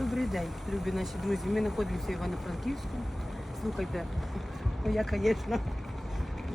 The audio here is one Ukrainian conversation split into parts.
Добрий день, любі наші друзі. Ми знаходимося в Івано-Франківську. Слухайте, ну я, звісно,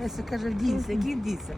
Леся каже, вдійся, який вдійся.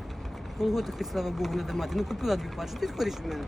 Колготики, слава Богу, не мати. Ну купила дві пари. Що ти ходиш в мене?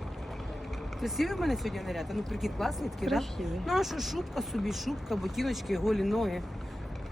Красивий в мене сьогодні наряд? А Ну прикид класний такий, так? Красивий. Ну а що, шубка собі, шубка, ботиночки, голі ноги.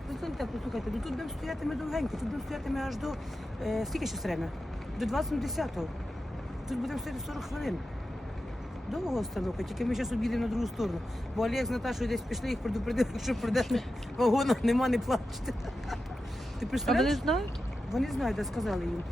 Ну, це не так, послухайте, ну тут будемо стояти ми довгенько, тут будемо стояти ми аж до. Е, скільки ще время? До 20.10. Тут будемо стояти 40 хвилин. Довго остановка, тільки ми зараз об'їдемо на другу сторону. Бо Олег з Наташою десь пішли, їх предупредили, якщо прийдете в вагонах, нема, не плачте. Ти А вони представляєш? знають? Вони знають, де сказали їм.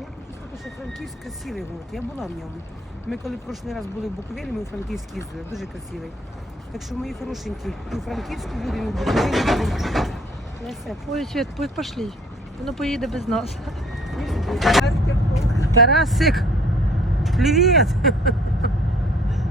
Я хочу сказати, що Франківськ красивий город. Я була в ньому. Ми коли прошлий раз були в Буковелі, ми у Франківськ їздили, дуже красивий. Так що мої хорошенькі, і у Франківську будемо, і в Буковелі будемо. Леся, Ой, Свет, пой- пошли. Воно поїде без нас. Тарасик, привет!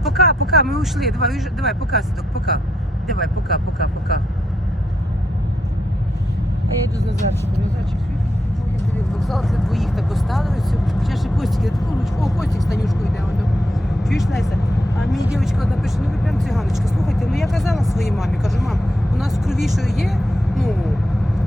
Пока, пока, мы ушли. Давай, уезжай. давай, пока, Садок, пока. Давай, пока, пока, пока. А я йду з Назарчиком. Назарчик, я вокзал це двоїх так оставили. Все. Ще ще Костик, я таку ручку. О, Костик з Танюшкою йде. Чуєш, Леся? А мені дівчинка одна пише, ну ви прям циганочка. Слухайте, ну я казала своїй мамі, кажу, мам, у нас в крові що є, ну,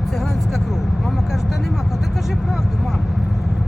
циганська кров. Мама каже, та нема. Кажу, Та кажи правду, мам.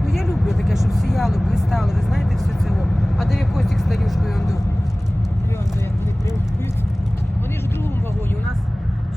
Ну я люблю таке, щоб сіяло, блистало, ви знаєте все це. о. А де я Костік з Танюшкою он до? Льонду, як вони приймуть. Вони ж у другому вагоні. У нас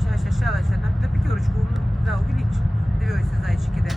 ща, ща, ще лише на, на п'ятерочку, ну, да, увелич. Дивися, зайчик іде.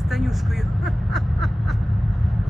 З Танюшкою.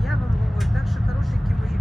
Я вам говорю, так що хорошенькі мої.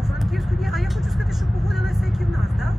У Франківську ні, а я хочу сказати, що погода Леся, як і в нас, так?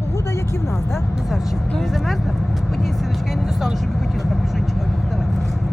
Погода, як і в нас, так? Назарчик? Ти не замерзла? Одінь, синочка, я не достану, щоб не хотіла капюшончика. Давай.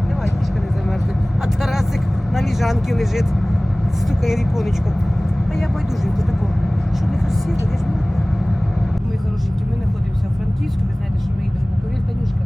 Давай, трішки не замерзне. А Тарасик на ліжанці лежить, стукає віконечко. А я байдуженько тако. Що не красиво, я ж можу. Мої хорошенькі, ми знаходимося у Франківську, ви знаєте, що ми їдемо в Буковель, Танюшка.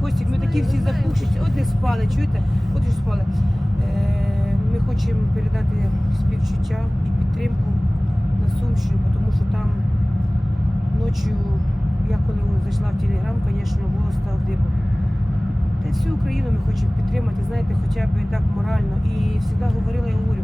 Костік, ми такі всі запушені, от не спали, чуєте? От і спали. Е, ми хочемо передати співчуття і підтримку на Сумщину, тому що там ночі, я коли зайшла в телеграм, звісно, голос став дибом. Та всю Україну ми хочемо підтримати, знаєте, хоча б і так морально. І завжди говорила і говорю,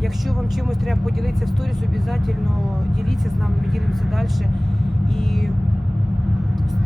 якщо вам чимось треба поділитися в сторіс, обов'язково діліться з нами, ми ділимося далі. І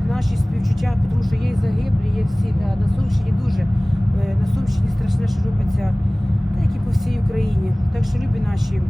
наші співчуття, тому що є загиблі, є всі. Да. На Сумщині дуже. е, На Сумщині страшне, що робиться, та як і по всій Україні. Так що, любі наші,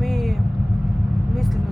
ми мислимо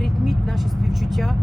прийміть наші співчуття.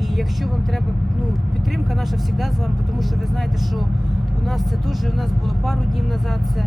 І якщо вам треба, ну, підтримка наша завжди з вами, тому що ви знаєте, що у нас це теж у нас було пару днів назад це.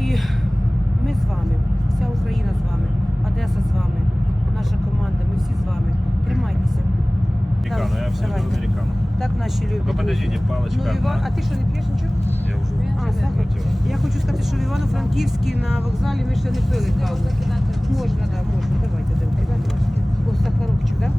І ми з вами, вся Україна з вами, Одеса з вами, наша команда, ми всі з вами. Тримайтеся. Американо, я все американо. Так наші любі. Ну подождите, палочка. Ну, Іван, а ти що не п'єш нічого? Я уже А, сахар. Я хочу сказати, що в Івано-Франківській на вокзалі ми ще не пили каву. Можна, так, можна. Давайте, давайте. О, сахарочок, так?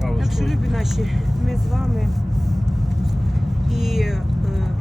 Так що, любі наші, ми з вами. І е,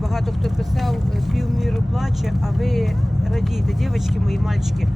багато хто писав, півміру плаче, а ви радієте, дівчатки мої, мальчики.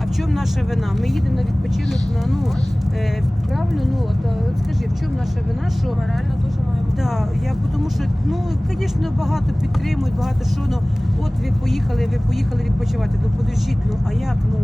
А в чому наша вина? Ми їдемо на відпочинок на ну е, правильно, ну от, е, скажи, в чому наша вина, що Морально теж маємо. Да, я тому що ну звісно багато підтримують, багато що ну от ви поїхали, ви поїхали відпочивати. Ну подождіть, ну а як? Ну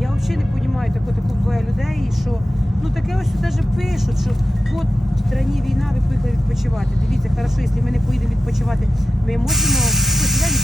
я взагалі не розумію таку таку буває людей, що ну таке ось навіть пишуть, що от в країні війна, ви поїхали відпочивати. Дивіться, хорошо, якщо ми не поїдемо відпочивати, ми можемо ось я не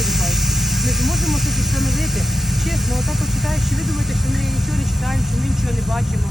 ми зможемо щось встановити. Чесно, отак от читаю, що ви думаєте, що ми нічого не читаємо, що ми нічого не бачимо.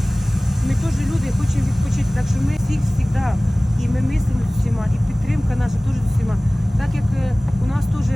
Ми теж люди хочемо відпочити, так що ми всіх завжди, і ми мислимо з усіма, і підтримка наша теж з усіма. Так як е, у нас теж,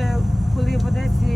коли в Одесі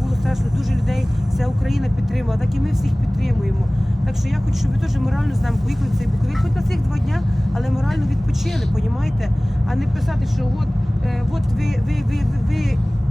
було страшно, дуже людей вся Україна підтримала, так і ми всіх підтримуємо. Так що я хочу, щоб ви теж морально з нами поїхали цей Буковель, хоч на цих два дня, але морально відпочили, понімаєте? А не писати, що от, е, от ви, ви, ви, ви, ви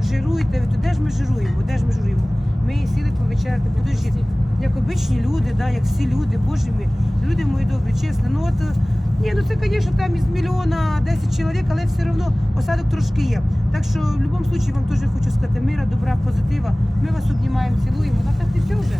жируєте, то де ж ми жируємо? Де ж ми жируємо? Ми сіли повечеряти, подождіть, як обичні люди, да, як всі люди, боже мій, люди мої добрі, чесно. Ну от ні, ну це, звісно, там із мільйона 10 чоловік, але все одно осадок трошки є. Так що в будь-якому випадку вам теж хочу сказати мира, добра, позитива. Ми вас обнімаємо, цілуємо. Ну так і все вже.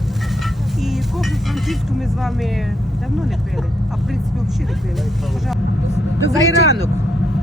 І кофе франківську ми з вами давно не пили, а в принципі взагалі не пили. Пожалуйста. Добрий Зайчик. ранок.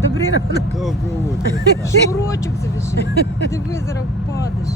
Добрий ранок. Доброе утро. Шнурочок завіши. Диви, зараз впадеш.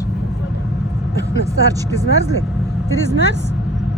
Назарчик, ти змерзли? Ти не змерз?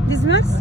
Не змерз?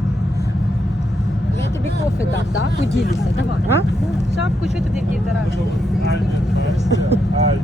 Я тебе тобі кофе дам, да? Поділися, давай. А? Шапку, що тобі вдіти, Тарас?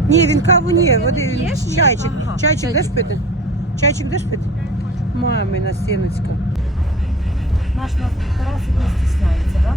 Ні, він каву ні, води, П'єш? Ні? чайчик. Ага, Чайчик чайчик. деш пити? Чайчик деш пити? Мамина синочка. Наш нас Тарасик не стісняється, так? Да?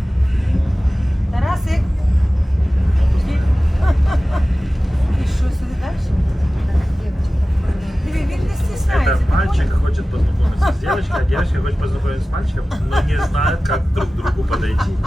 девочка хочет познакомиться с мальчиком, но не знает, как друг к другу подойти.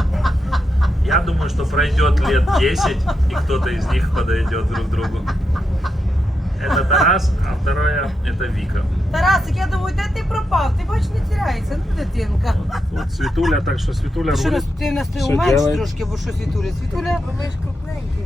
Я думаю, что пройдет лет 10, и кто-то из них подойдет друг к другу. Это Тарас, а второе это Вика. Тарасик, я думаю, де ти пропав? Ти бач, не тіряється, ну дитинка. Тут Светуля, так что Светуля Що рулит. нас ти нас ти Що уменш делать? трошки, бо що світуля? Світуля, Ми ж крупненькі.